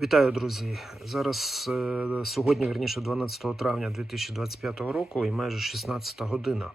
Вітаю, друзі. Зараз е, сьогодні, верніше, 12 травня 2025 року, і майже 16 година.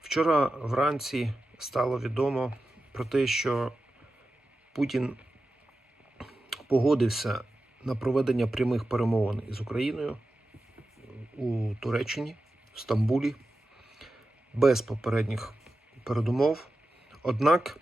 Вчора вранці стало відомо про те, що Путін погодився на проведення прямих перемовин із Україною у Туреччині, в Стамбулі, без попередніх передумов. Однак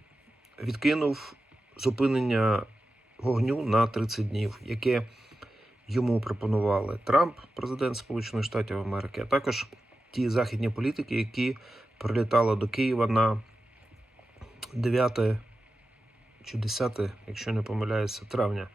відкинув зупинення вогню на 30 днів, яке йому пропонували Трамп, президент Сполучених Штатів Америки, а також ті західні політики, які прилітали до Києва на 9 чи 10, якщо не помиляюся, травня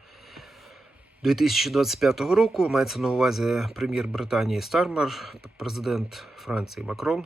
2025 року. Мається на увазі прем'єр Британії Стармер, президент Франції Макрон,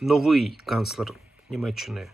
новий канцлер Німеччини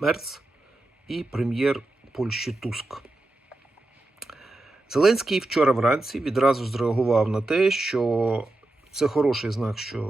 Мерц і прем'єр Польщі Туск. Зеленський вчора вранці відразу зреагував на те, що це хороший знак, що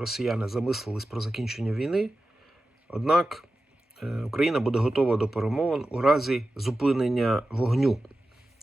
росіяни замислились про закінчення війни. Однак е, Україна буде готова до перемовин у разі зупинення вогню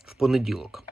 в понеділок.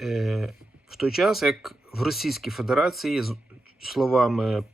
Е, В той час, як в Російській Федерації, з словами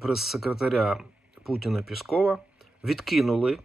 прес-секретаря Путіна Піскова, відкинули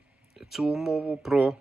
цю умову про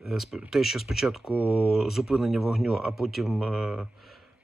е, те, що спочатку зупинення вогню, а потім е,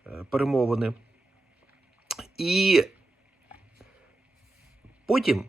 е, перемовини. І потім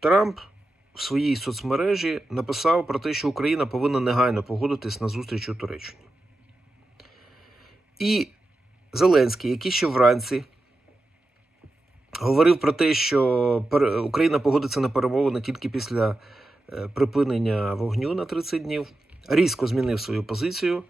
Трамп в своїй соцмережі написав про те, що Україна повинна негайно погодитись на зустріч у Туреччині. І Зеленський, який ще вранці говорив про те, що Україна погодиться на перемовини тільки після припинення вогню на 30 днів, різко змінив свою позицію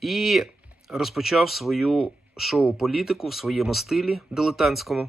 і розпочав свою шоу-політику в своєму стилі дилетантському.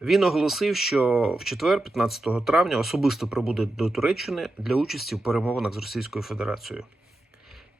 Він оголосив, що в четвер, 15 травня, особисто прибуде до Туреччини для участі в перемовинах з Російською Федерацією.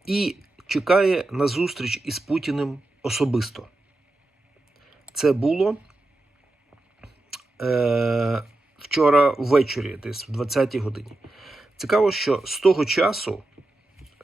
І чекає на зустріч із Путіним особисто. Це було е, вчора ввечері, десь в 20-й годині. Цікаво, що з того часу,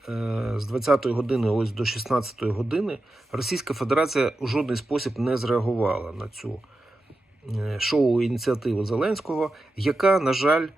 е, з 20-ї години ось до 16-ї години, Російська Федерація у жодний спосіб не зреагувала на цю е, шоу-ініціативу Зеленського, яка, на жаль,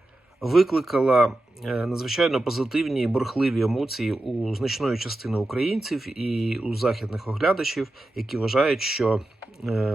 викликала е, надзвичайно позитивні і бурхливі емоції у значної частини українців і у західних оглядачів, які вважають, що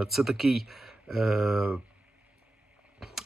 це такий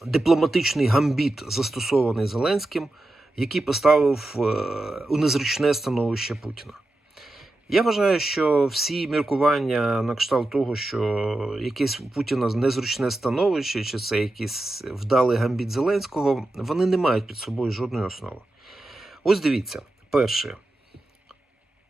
дипломатичний гамбіт, застосований Зеленським, який поставив е, у незручне становище Путіна. Я вважаю, що всі міркування на кшталт того, що якесь у Путіна незручне становище, чи це якийсь вдалий гамбіт Зеленського, вони не мають під собою жодної основи. Ось дивіться, перше,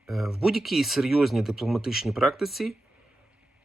е, в будь-якій серйозній дипломатичній практиці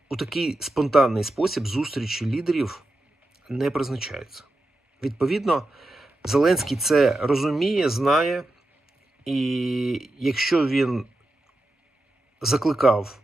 у такий спонтанний спосіб зустрічі лідерів не призначаються. Відповідно, Зеленський це розуміє, знає, і якщо він закликав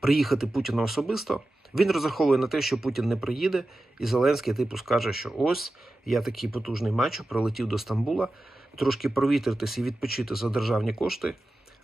приїхати Путіна особисто, він розраховує на те, що Путін не приїде, і Зеленський типу скаже, що ось я такий потужний мачо, прилетів до Стамбула, трошки провітритись і відпочити за державні кошти.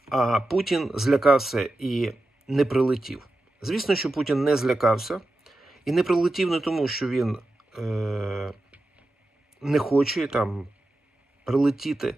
А Путін злякався і не прилетів. Звісно, що Путін не злякався і не прилетів не тому, що він е, не хоче там прилетіти,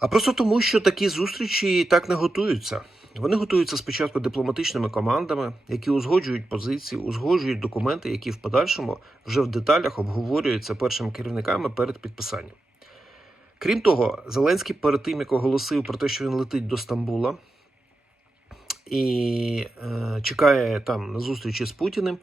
а просто тому, що такі зустрічі так не готуються. Вони готуються спочатку дипломатичними командами, які узгоджують позиції, узгоджують документи, які в подальшому вже в деталях обговорюються першими керівниками перед підписанням. Крім того, Зеленський перед тим, як оголосив про те, що він летить до Стамбула і е, чекає там на зустрічі з Путіним,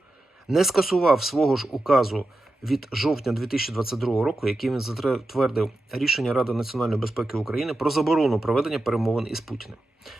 не скасував свого ж указу від жовтня 2022 року, яким він затвердив рішення Ради національної безпеки України про заборону проведення перемовин із Путіним.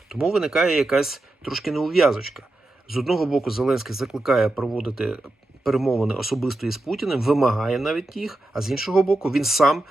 Тому виникає якась трошки неув'язочка. З одного боку, Зеленський закликає проводити перемовини особисто із Путіним, вимагає навіть їх, а з іншого боку, він сам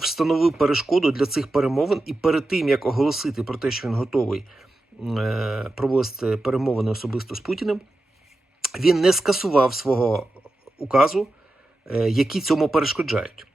встановив перешкоду для цих перемовин, і перед тим як оголосити про те, що він готовий провести перемовини особисто з Путіним, він не скасував свого указу, е, які цьому перешкоджають.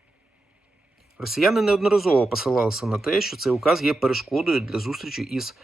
Росіяни неодноразово посилалися на те, що цей указ є перешкодою для зустрічі із,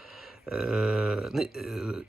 е, е,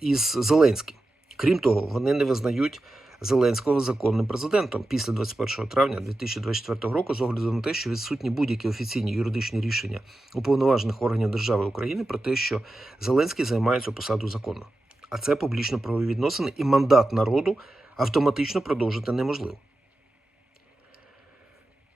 із Зеленським. Крім того, вони не визнають Зеленського законним президентом після 21 травня 2024 року, з огляду на те, що відсутні будь-які офіційні юридичні рішення уповноважених органів держави України про те, що Зеленський займає цю посаду законно. А це публічно правові відносини і мандат народу автоматично продовжити неможливо.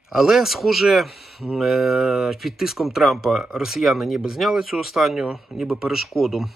Але, схоже, е, під тиском Трампа росіяни ніби зняли цю останню, ніби перешкоду.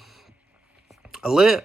Але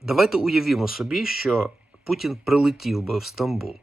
давайте уявімо собі, що Путін прилетів би в Стамбул.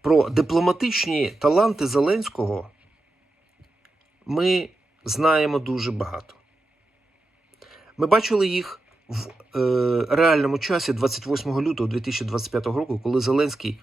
Про дипломатичні таланти Зеленського ми знаємо дуже багато. Ми бачили їх в е, реальному часі 28 лютого 2025 року, коли Зеленський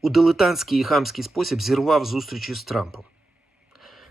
у дилетантський і хамський спосіб зірвав зустрічі з Трампом.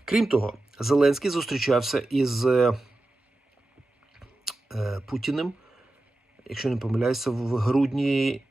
Крім того, Зеленський зустрічався із е, Путіним, якщо не помиляюся, в грудні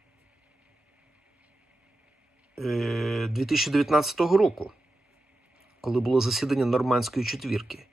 е, 2019 року, коли було засідання Нормандської четвірки.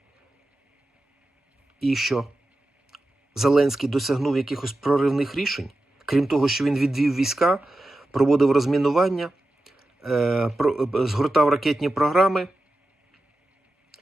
І що? Зеленський досягнув якихось проривних рішень, крім того, що він відвів війська, проводив розмінування, е, е, згортав ракетні програми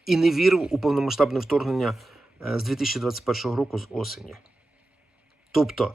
і не вірив у повномасштабне вторгнення е, з 2021 року з осені. Тобто,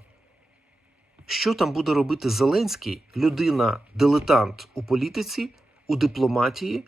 що там буде робити Зеленський, людина-дилетант у політиці, у дипломатії,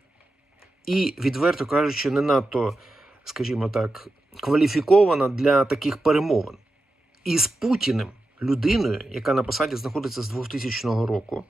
і, відверто кажучи, не надто, скажімо так, кваліфікована для таких перемовин. І з Путіним, людиною, яка на посаді знаходиться з 2000 року,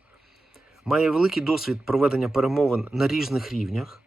має великий досвід проведення перемовин на різних рівнях,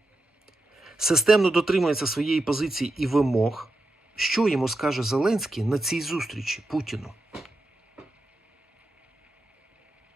системно дотримується своєї позиції і вимог. Що йому скаже Зеленський на цій зустрічі Путіну?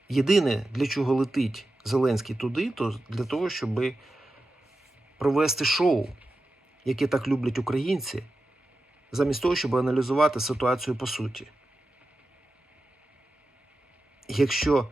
Єдине, для чого летить Зеленський туди, то для того, щоб провести шоу, яке так люблять українці, замість того, щоб аналізувати ситуацію по суті. Якщо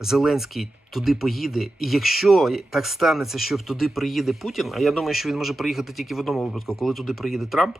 Зеленський туди поїде, і якщо так станеться, що туди приїде Путін, а я думаю, що він може приїхати тільки в одному випадку, коли туди приїде Трамп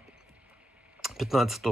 15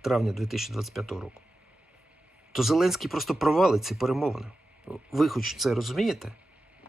травня 2025 року, то Зеленський просто провалить ці перемовини. Ви хоч це розумієте?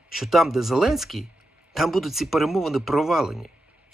Що там, де Зеленський, там будуть ці перемовини провалені.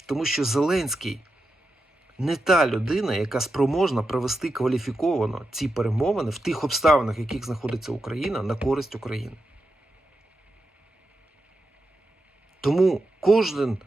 Тому що Зеленський не та людина, яка спроможна провести кваліфіковано ці перемовини в тих обставинах, в яких знаходиться Україна, на користь України. Тому кожен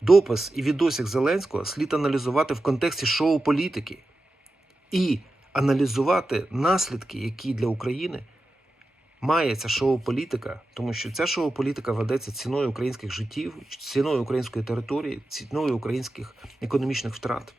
допис і відосик Зеленського слід аналізувати в контексті шоу-політики і аналізувати наслідки, які для України має ця шоу-політика, тому що ця шоу-політика ведеться ціною українських життів, ціною української території, ціною українських економічних втрат.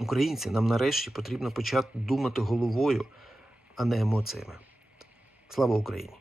Українці, нам нарешті потрібно почати думати головою, а не емоціями. Слава Україні!